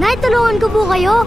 Tutulungan ko po kayo.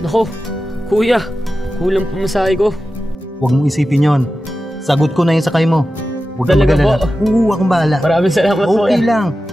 Nako, kuya, kulang pamasahe ko. Huwag mong isipin yon. Sagot ko na yung sakay mo. Huwag kang Talaga magalala. Oo, akong bahala. Maraming salamat po. Okay lang.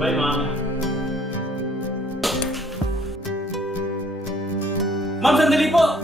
Bye, ma'am. Ma'am, sandali po!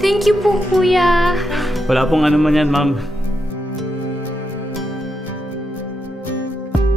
Thank you po, kuya. Wala pong ano man yan, ma'am.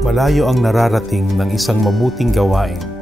Malayo ang nararating ng isang mabuting gawain.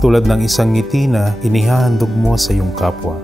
Tulad ng isang ngiti na inihahandog mo sa iyong kapwa.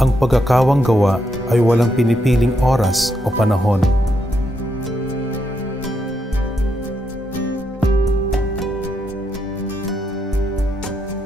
Ang pagkakawang gawa ay walang pinipiling oras o panahon.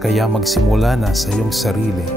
Kaya magsimula na sa iyong sarili.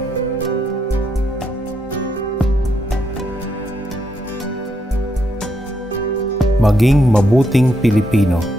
Maging mabuting Pilipino.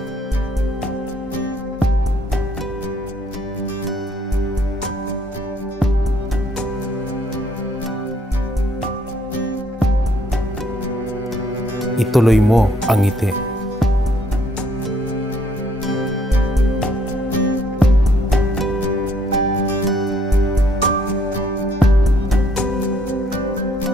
Ituloy mo ang ngiti.